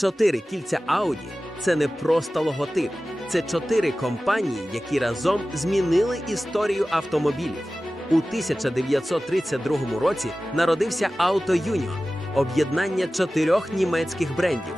Чотири кільця Audi – це не просто логотип, це чотири компанії, які разом змінили історію автомобілів. У 1932 році народився Auto Union – об'єднання чотирьох німецьких брендів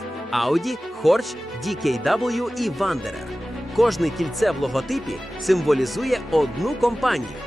Audi, Horch, DKW і Wanderer. Кожне кільце в логотипі символізує одну компанію.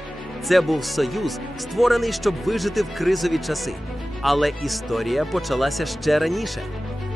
Це був союз, створений, щоб вижити в кризові часи. Але історія почалася ще раніше.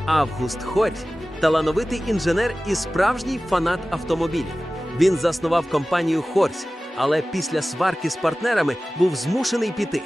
Август Хорь талановитий інженер і справжній фанат автомобілів. Він заснував компанію Хорсь, але після сварки з партнерами був змушений піти.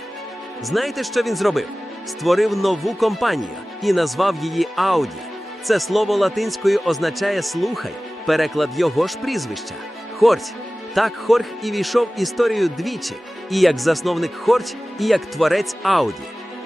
Знаєте, що він зробив? Створив нову компанію і назвав її Audi. Це слово латинською означає слухай, переклад його ж прізвища. Хорсь. Так Хорх і війшов історію двічі, і як засновник Хорч, і як творець Audi.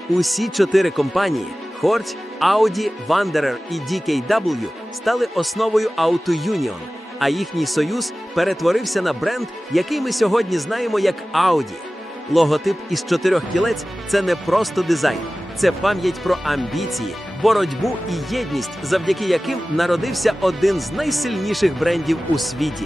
Усі чотири компанії Хорч, Audi, Wanderer і DKW стали основою Auto Union, а їхній союз перетворився на бренд, який ми сьогодні знаємо як Audi. Логотип із чотирьох кілець це не просто дизайн, це пам'ять про амбіції, боротьбу і єдність, завдяки яким народився один з найсильніших брендів у світі.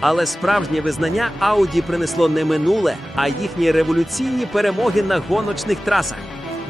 Але справжнє визнання Audi принесло не минуле, а їхні революційні перемоги на гоночних трасах.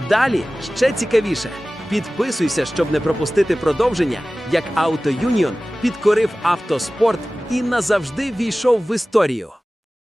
Далі ще цікавіше. Підписуйся, щоб не пропустити продовження, як Auto Union підкорив автоспорт і назавжди війшов в історію.